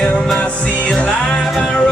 am I see alive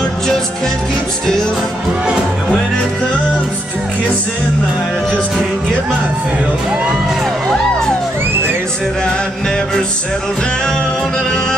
heart just can't keep still. And when it comes to kissing, I just can't get my fill. They said I'd never settle down,